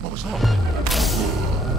What was that?